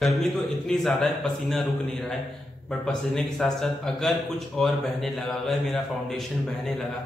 गर्मी तो इतनी ज़्यादा है, पसीना रुक नहीं रहा है बट पसीने के साथ साथ अगर कुछ और बहने लगा, अगर मेरा फाउंडेशन बहने लगा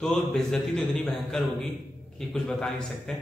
तो बेजती तो इतनी भयंकर होगी कि कुछ बता नहीं सकते।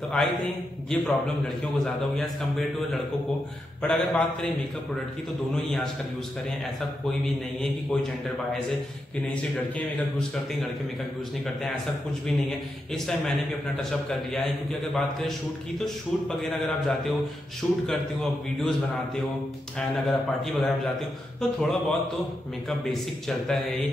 तो आई थिंक ये प्रॉब्लम लड़कियों को ज़्यादा हुई एज कंपेयर टू लड़कों को। बट अगर बात करें मेकअप प्रोडक्ट की तो दोनों ही आजकल यूज़ करें ऐसा कोई भी नहीं है कि कोई जेंडर बायस है कि नहीं सिर्फ़ लड़कियाँ मेकअप यूज़ करती हैं, लड़के मेकअप यूज़ नहीं करते हैं। ऐसा कुछ भी नहीं है। इस टाइम मैंने भी अपना टचअप कर लिया है। क्योंकि अगर बात करें शूट की तो शूट वगैरह अगर आप जाते हो शूट करते हो, आप वीडियोज़ बनाते हो एंड अगर आप पार्टी वगैरह में जाते हो तो थोड़ा बहुत तो मेकअप बेसिक चलता है ये,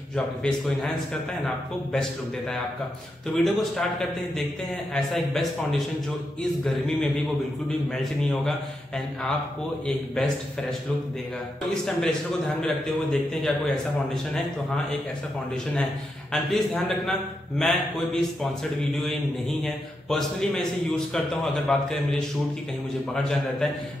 जो आपके फेस को इनहेंस करता है ना आपको बेस्ट लुक देता है आपका। तो वीडियो को स्टार्ट करते हैं, देखते हैं। ऐसा एक बेस्ट फाउंडेशन जो इस गर्मी में भी, वो बिल्कुल भी मेल्ट नहीं होगा एंड आपको एक बेस्ट फ्रेश लुक देगा। तो इस टेम्परेचर को ध्यान में रखते हुए देखते हैं क्या कोई ऐसा फाउंडेशन है? तो हाँ एक ऐसा फाउंडेशन है। एंड प्लीज़ ध्यान रखना, मैं कोई भी स्पॉन्सर्ड वीडियो ये नहीं है। पर्सनली मैं इसे यूज़ करता हूँ। अगर बात करें मेरे शूट की, कहीं मुझे बाहर जाना रहता है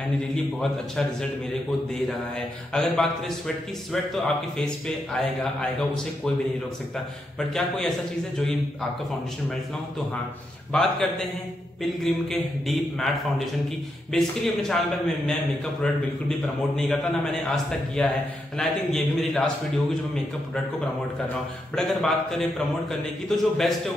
एंड रियली बहुत अच्छा रिज़ल्ट मेरे को दे रहा है। अगर बात करें स्वेट की स्वेट तो आपके फेस पे आएगा आएगा, उसे कोई भी नहीं रोक सकता। बट क्या कोई ऐसा चीज़ है जो ये आपका फाउंडेशन मेल्ट ना हो? तो हाँ बात करते हैं पिलग्रिम के डीप मैट फाउंडेशन की। बेसिकली अपने चैनल पर मैं मेकअप प्रोडक्ट बिल्कुल भी प्रमोट नहीं करता ना मैंने आज तक किया है। एंड आई थिंक ये भी मेरी लास्ट वीडियो होगी जो मैं मेकअप प्रोडक्ट को प्रमोट कर रहा हूँ। बट अगर बात करें प्रमोट करने की तो जो बेस्ट है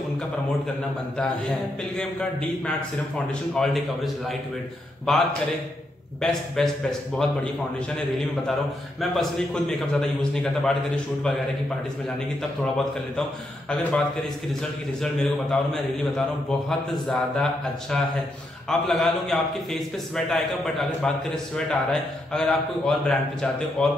उनका प्रमोट करना बनता है। पिलग्रिम का deep matte serum foundation all day coverage light weight बात करें बेस्ट बेस्ट बेस्ट बहुत बड़ी फाउंडेशन है रियली मैं बता रहा हूँ। मैं पर्सनली खुद मेकअप ज़्यादा यूज़ नहीं करता बात करें शूट वगैरह की पार्टीज़ में जाने की तब थोड़ा बहुत कर लेता हूँ। अगर बात करें इसके रिज़ल्ट की रिज़ल्ट मेरे को बता रहा हूँ, मैं रियली बता रहा हूँ, बहुत ज़्यादा अच्छा है। आप लगा लो कि आपके फेस पे स्वेट आएगा बट अगर बात करें स्वेट आ रहा है, अगर आप कोई और ब्रांड पे चाहते हो, और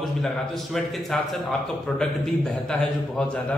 कुछ भी लगाते हो स्वेट के साथ साथ आपका प्रोडक्ट भी बहता है, जो बहुत ज़्यादा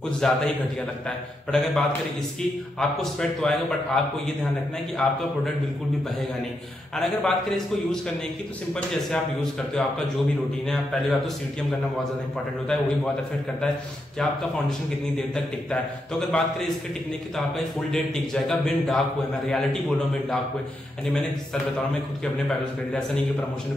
कुछ ज़्यादा ही घटिया लगता है। बट अगर बात करें इसकी, आपको स्वेट तो आएगा बट आपको ये ध्यान रखना है कि आपका प्रोडक्ट बिल्कुल भी बहेगा नहीं। एंड अगर बात करें इसको यूज़ करने की तो सिंपल जैसे आप यूज़ करते हो, आपका जो भी रूटीन है पहली बात तो सीटीएम करना बहुत ज़्यादा इंपॉर्टेंट होता है, वो भी बहुत अफेक्ट करता है कि आपका फाउंडेशन कितनी देर तक टिकता है। तो अगर बात करें इसके टिकने की तो आपका फुल डेट टिक जाएगा, बिन डार्क हुए। मैं रियलिटी बोल रहा हूँ, बिन डार्क हुए। यानी मैंने सर बता रहा हूँ, मैं खुद के अपने पैरों से ऐसा नहीं कि प्रमोशन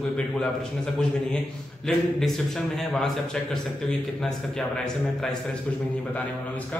कोई कोलाब्रेशन ऐसा कुछ भी नहीं है। लिंक डिस्क्रिप्शन में है, वहाँ से आप चेक कर सकते हो ये कितना इसका क्या प्राइस है। मैं प्राइस प्राइस कुछ भी नहीं बताने वाला हूँ इसका।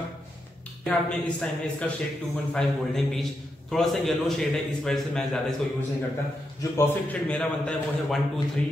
आपने इस टाइम में इसका shade two one five golden beige थोड़ा सा येलो शेड है, इस वजह से मैं ज़्यादा इसको यूज़ नहीं करता। जो परफेक्ट शेड मेरा बनता है, वो है one two three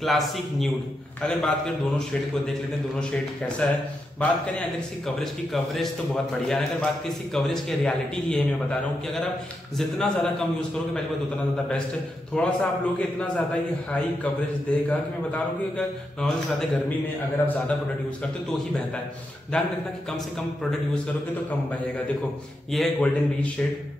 classic nude अगर बात करें दोनों शेड को देख लेते हैं, दोनों शेड कैसा है। बात करें अगर इसकी कवरेज की कवरेज तो बहुत बढ़िया है। अगर बात करें इसकी कवरेज की रियलिटी ही है मैं बता रहा हूँ कि अगर आप जितना ज़्यादा कम यूज़ करोगे, पहली बात उतना ज़्यादा बेस्ट है। थोड़ा सा आप लोग इतना ज़्यादा ये हाई कवरेज देगा कि मैं बता रहा हूँ कि अगर नॉर्मल ज़्यादा गर्मी में अगर आप ज़्यादा प्रोडक्ट यूज़ करते हो तो ही बेहतर है। ध्यान रखना कि कम से कम प्रोडक्ट यूज़ करोगे तो कम बहेगा। देखो, ये है गोल्डन बीच शेड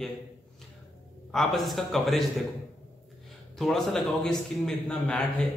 ये। आप बस इसका कवरेज देखो। थोड़ा सा लगाओगे स्किन में इतना मैट है।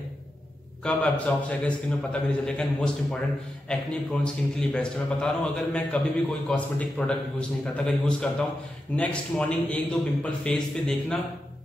कब एब्जॉर्ब जाएगा स्किन में पता भी नहीं चलेगा। And most important acne prone skin के लिए बेस्ट है। मैं बता रहा हूँ, अगर मैं कभी भी कोई कॉस्मेटिक प्रोडक्ट यूज़ नहीं करता, अगर यूज़ करता हूँ नेक्स्ट मॉर्निंग एक दो पिंपल फेस पे देखना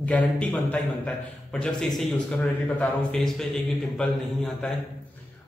गारंटी बनता ही बनता है। बट जब से इसे यूज़ करो रेडी बता रहा हूँ फेस पे एक भी पिंपल नहीं आता है।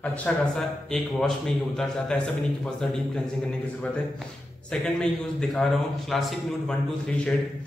अच्छा खासा एक वॉश में ही उतर जाता है। ऐसा भी नहीं कि बहुत ज़्यादा डीप क्लेंजिंग करने की ज़रूरत है। सेकंड में यूज़ दिखा रहा हूँ classic nude one two three shade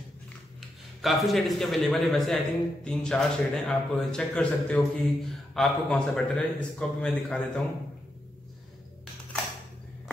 काफ़ी शेड इसके अवेलेबल है, वैसे आई थिंक तीन, चार शेड हैं, आप चेक कर सकते हो कि आपको कौन सा बेटर है। इसको भी मैं दिखा देता हूँ।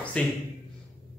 सी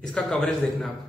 इसका कवरेज देखना आप।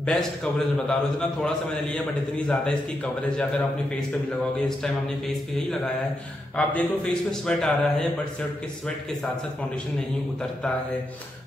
बेस्ट कवरेज बता रहा हूँ, इतना थोड़ा सा मैंने लिया बट इतनी ज़्यादा इसकी कवरेज अगर अपने फेस पे भी लगाओगे, इस टाइम हमने फेस पे यही लगाया है। आप देखो फेस पे स्वेट आ रहा है बट स्वेट के स्वेट के साथ साथ फाउंडेशन नहीं उतरता है।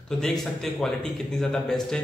तो देख सकते हैं क्वालिटी कितनी ज़्यादा बेस्ट है।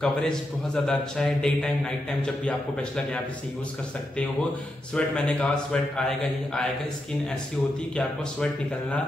कवरेज बहुत ज़्यादा अच्छा है। डे टाइम नाइट टाइम जब भी आपको बेस्ट लगे, आप इसे यूज़ कर सकते हो। स्वेट मैंने कहा स्वेट आएगा ही आएगा। स्किन ऐसी होती कि आपको स्वेट निकलना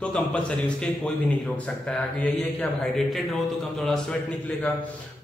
तो कंपलसरी उसके कोई भी नहीं रोक सकता है। आगे यही है कि आप हाइड्रेटेड रहो तो कम थोड़ा स्वेट निकलेगा।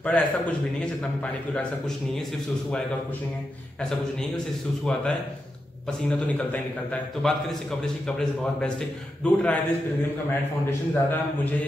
पर ऐसा कुछ भी नहीं है, जितना भी पानी पी रहा ऐसा कुछ नहीं है। सिर्फ़ सुसु आएगा कुछ नहीं है। ऐसा कुछ नहीं है सिर्फ़ सुसु आता है। पसीना तो निकलता ही निकलता है। तो बात करें इसे कवरेज की कवरेज बहुत बेस्ट है। डू ट्राई दिस पिलग्रिम का मैट फाउंडेशन ज़्यादा मुझे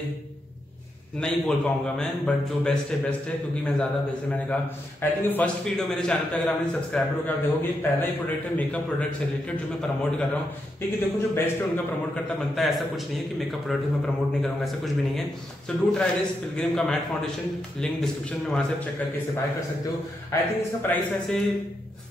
नहीं बोल पाऊँगा मैं बट जो बेस्ट है बेस्ट है, क्योंकि मैं ज़्यादा वैसे मैंने कहा। आई थिंक फ़र्स्ट वीडियो मेरे चैनल पे अगर आपने सब्सक्राइबर हो आप देखोगे, पहला ही प्रोडक्ट है मेकअप प्रोडक्ट से रिलेटेड जो मैं प्रमोट कर रहा हूँ। क्योंकि देखो, जो बेस्ट है उनका प्रमोट करता बनता है, ऐसा कुछ नहीं है कि मेकअप प्रोडक्ट मैं प्रमोट नहीं करूँगा, ऐसा कुछ भी नहीं है। So do try this Pilgrim का मैट फाउंडेशन लिंक डिस्क्रिप्शन में वहाँ से आप चेक करके इसे बाय कर सकते हो। आई थिंक इसका प्राइस वैसे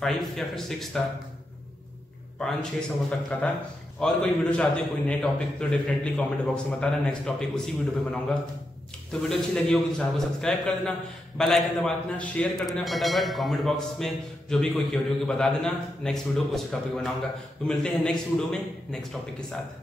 फाइव या फिर सिक्स था, पाँच, छह सौ तक का था। और कोई वीडियो चाहते हो, कोई नए टॉपिक तो डेफिनेटली कमेंट बॉक्स में बताना। नेक्स्ट टॉपिक उसी वीडियो पे बनाऊँगा। तो वीडियो अच्छी लगी होगी तो चैनल को सब्सक्राइब कर देना, बेल आइकन दबा देना शेयर कर देना फटाफट कमेंट बॉक्स में जो भी कोई क्वेरी होगी बता देना। नेक्स्ट वीडियो उसी टॉपिक बनाऊँगा। तो मिलते हैं नेक्स्ट वीडियो में नेक्स्ट टॉपिक के साथ।